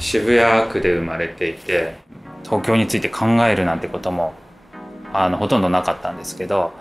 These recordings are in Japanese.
渋谷区で生まれていて東京について考えるなんてこともあのほとんどなかったんですけど、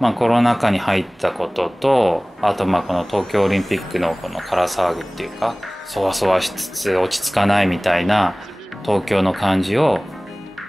まあ、コロナ禍に入ったこととあとまあこの東京オリンピックのこの空騒ぎっていうかそわそわしつつ落ち着かないみたいな東京の感じを、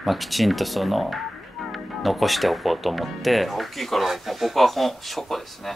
まあ、きちんとその残しておこうと思って大きいからここは本書庫ですね。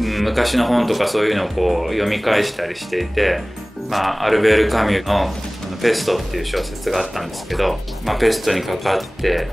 昔の本とかそういうのをこう読み返したりしていて、まあ、アルベール・カミュの「ペスト」っていう小説があったんですけど、まあ、ペストにかかって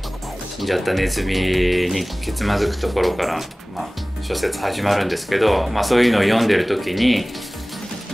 死んじゃったネズミにけつまずくところから、まあ、小説始まるんですけど、まあ、そういうのを読んでる時に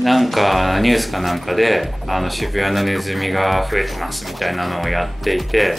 なんかニュースかなんかであの渋谷のネズミが増えてますみたいなのをやっていて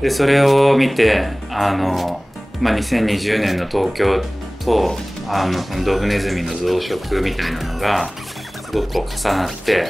でそれを見てあの、まあ、2020年の東京ってとあのそのドブネズミの増殖みたいなのがすごくこう重なって、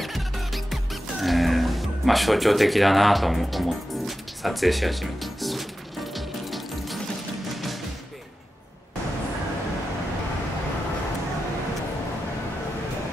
えーまあ、象徴的だなと思って撮影し始めてます。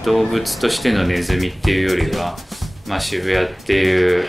動物としてのネズミっていうよりは、まあ、渋谷っていう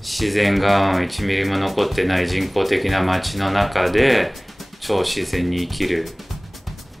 自然が1ミリも残ってない人工的な街の中で超自然に生きる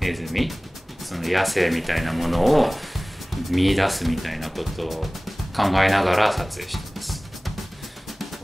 ネズミその野生みたいなものを見出すみたいなことを考えながら撮影してます。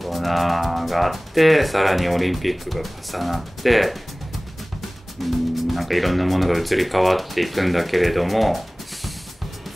コロナがあってさらにオリンピックが重なってうんなんかいろんなものが移り変わっていくんだけれども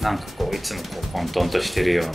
なんかこういつもこう混沌としてるような。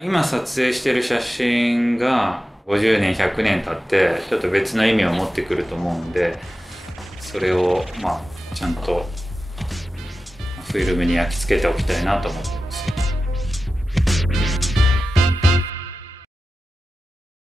今撮影してる写真が50年100年経ってちょっと別の意味を持ってくると思うんでそれをまあちゃんとフィルムに焼き付けておきたいなと思って。